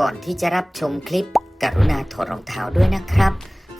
ก่อนที่จะรับชมคลิป กรุณาถอดรองเท้าด้วยนะครับ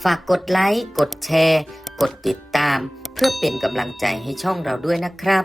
ฝากกดไลค์ กดแชร์ กดติดตาม เพื่อเป็นกำลังใจให้ช่องเราด้วยนะครับ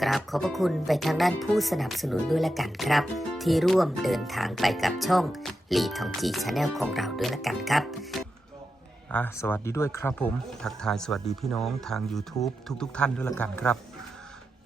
กราบขอบพระคุณไปทางด้านผู้สนับสนุนด้วยละกันครับ ที่ร่วมเดินทางไปกับช่องหลีทองจีชาแนลของเราด้วยละกันครับอะสวัสดีด้วยครับผม ทักทายสวัสดีพี่น้องทาง YouTube ทุกๆทท่านด้วยละกันครับ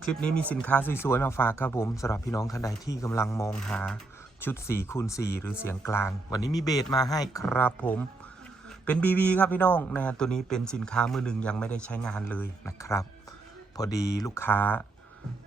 คลิปนี้มีสินค้าสวยๆมาฝากครับผมสำหรับพี่น้องท่านใดที่กำลังมองหา ชุด4คูณ4หรือเสียงกลาง วันนี้มีเบสมาให้ครับผม เป็น BV ครับพี่น้องนะฮะตัวนี้เป็นสินค้ามือหนึ่งยังไม่ได้ใช้งานเลยนะครับ พอดีลูกค้า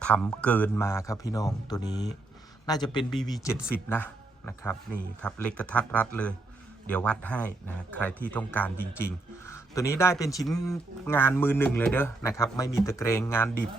ทำเกินมาครับพี่น้องตัวนี้ น่าจะเป็น BV 70 นะนะครับนี่ครับเล็กกระทัดรัดเลย เดี๋ยววัดให้นะใครที่ต้องการจริง ๆ ตัวนี้ได้เป็นชิ้นงานมือหนึ่งเลยเด้อนะครับ ไม่มีตะเกรงงานดิบ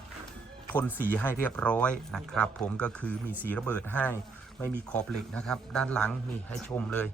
พ่นสีให้เรียบร้อยนะครับ ผมก็คือมีสีระเบิดให้ ไม่มีขอบเหล็กนะครับ ด้านหลังนี่ให้ชมเลย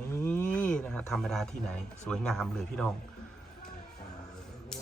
นี่นะฮะธรรมดาที่ไหน สวยงามเลยพี่น้อง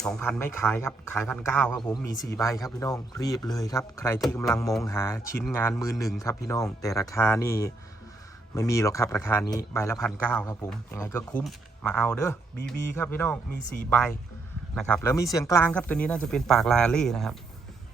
2,000ไม่ขายครับขายพันเก้าครับผมมี4ใบครับพี่น้องรีบเลยครับ ใครที่กำลังมองหาชิ้นงานมือหนึ่งครับพี่น้อง แต่ราคานี่ไม่มีหรอกครับราคานี้ใบละพันเก้าครับผมยังไงก็คุ้มมาเอาเด้อ BB ครับพี่น้องมี4ใบนะครับแล้วมีเสียงกลางครับตัวนี้น่าจะเป็นปากลาเล่นะครับ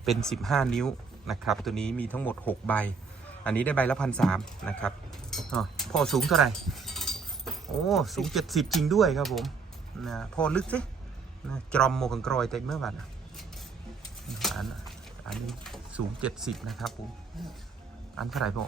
เป็น 15 นิ้วนะครับตัวนี้มีทั้งหมด 6 ใบ อันนี้ได้ใบละพันสามนะครับอ๋อพ่อสูงเท่าไหร่ โอ้สูง70จริงด้วยครับผมนะพ่อลึกสินะจรอมโมกังกรอยเต็มเมื่อวันอะอันอันนี้สูง70นะครับผมอันเท่าไหร่พ่อ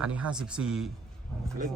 อันนี้54ลึก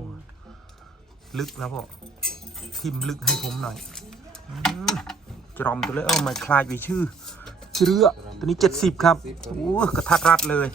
ลึกนะพ่อทิมลึกให้ผมหน่อยอืมจรอมตัวเลยเอ้ามาคลายไปชื่อเชื่อตัวนี้70ครับโอ้กระทัดรัดเลย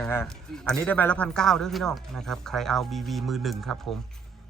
นะฮะ อันนี้ได้ใบละพันเก้าด้วยพี่น้องนะครับ ใครเอา BV มือหนึ่งครับผม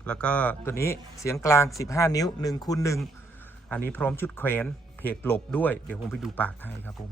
แล้วก็ตัวนี้เสียงกลาง 15 นิ้ว1คูณ1อันนี้พร้อมชุดแขวนเพจหลบด้วย เดี๋ยวผมไปดูปากให้ครับผม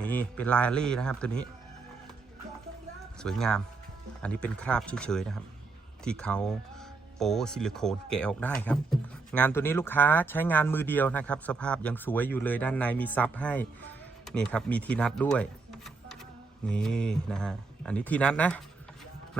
นี่เป็นลายเล่นะครับตัวนี้ สวยงาม อันนี้เป็นคราบเฉยๆนะครับ ที่เขาโป๊ซิลิโคนแกะออกได้ครับ งานตัวนี้ลูกค้าใช้งานมือเดียวนะครับ สภาพยังสวยอยู่เลยด้านในมีซับให้ นี่ครับมีทีนัดด้วย นี่นะฮะ อันนี้ที่นัดนะ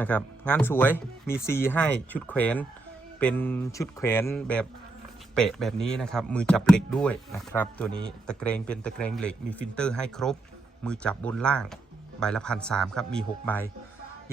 นะครับ งานสวยมีซีให้ชุดแขวนเป็นชุดแขวนแบบเปะแบบนี้นะครับ มือจับเหล็กด้วยนะครับ ตัวนี้ตะเกรงเป็นตะเกรงเหล็กมีฟิลเตอร์ให้ครบ มือจับบนล่างใบละพันสามครับมี6ใบ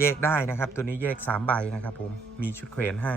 แยกได้นะครับ ตัวนี้แยก 3 ใบนะครับ ผมมีชุดแขวนให้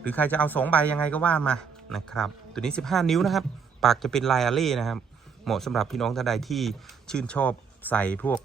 หรือใครจะเอา 2 ใบยังไงก็ว่ามานะครับ ตัวนี้ 15 นิ้วนะครับ ปากจะเป็นลายอาเล่นะครับ เหมาะสำหรับพี่น้องท่านใดที่ชื่นชอบใส่พวก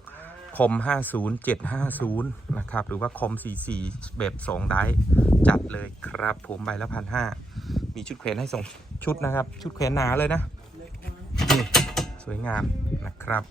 คอม 50 750 นะครับ หรือว่าคอม 44 แบบ 2 ได้ จัดเลยครับ ผมใบละพันห้ามีชุดแขวนให้2ชุดนะครับ ชุดแขวนหนาเลยนะ นี่ สวยงามนะครับ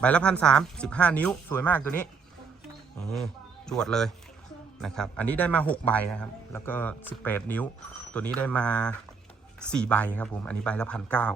ใบละพันสามสิบห้านิ้ว สวยมากตัวนี้ นี่ จวดเลยนะครับ อันนี้ได้มา 6 ใบนะครับ แล้วก็ 18 นิ้ว ตัวนี้ได้มา 4 ใบครับผม อันนี้ใบละพันเก้า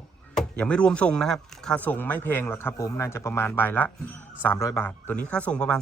ยังไม่รวมส่งนะครับ ค่าส่งไม่แพงหรอกครับผมน่าจะประมาณใบละ 300 บาท ตัวนี้ค่าส่งประมาณ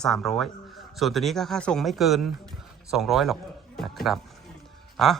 300 ส่วนตัวนี้ก็ค่าส่งไม่เกิน 200 หรอกนะครับอะ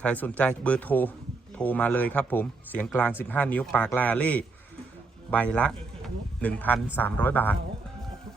ใครสนใจเบอร์โทรโทรมาเลยครับผมเสียงกลาง 15 นิ้วปากลาเล่ใบละ 1,300 บาท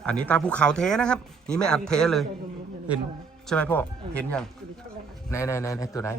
อันนี้ตาภูเขาเทนะครับ นี่ไม่อัดเทเลย เห็นใช่ไหมพ่อเห็นยังไหนไหนไหนตัวไหน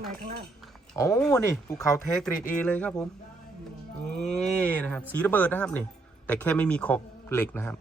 โอ้นี่ภูเขาเทเกรดเอเลยครับผม นี่นะครับ สีระเบิดนะครับนี่แต่แค่ไม่มีขอบเหล็กนะครับ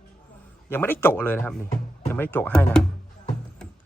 ยังไม่ได้โจาะเลยนะครับนี่ ยังไม่ได้โจาะให้นะ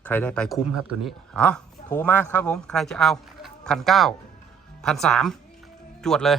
ใครได้ไปคุ้มครับตัวนี้อ๋อโทรมาครับผมใครจะเอาพันเก้าพันสามจวดเลย